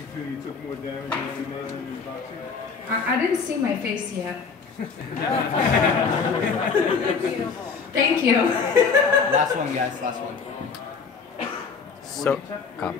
You feel you took more damage in MMA than in boxing? I, I didn't see my face yet. Thank you. Last one, guys. Last one. So, oh.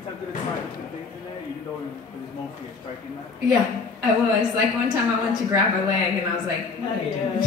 Yeah, I was. Like one time I went to grab a leg and I was like, no, you didn't.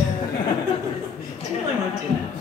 Taylor won't do that.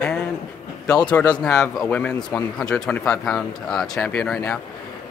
and Bellator doesn't have a women's 125 pound uh, champion right now.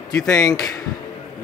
Do you think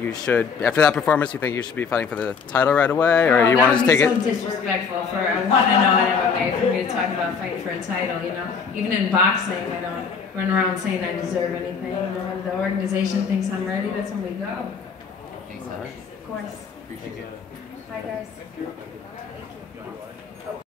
you should, after that performance, you think you should be fighting for the title right away, or Oh, you want to just take be it? so disrespectful for a one and zero in MMA for me to talk about fighting for a title. You know, even in boxing, I don't run around saying I deserve anything. You know, when the organization thinks I'm ready, that's when we go. Thanks, Heather. Of course. Appreciate it. Bye, guys.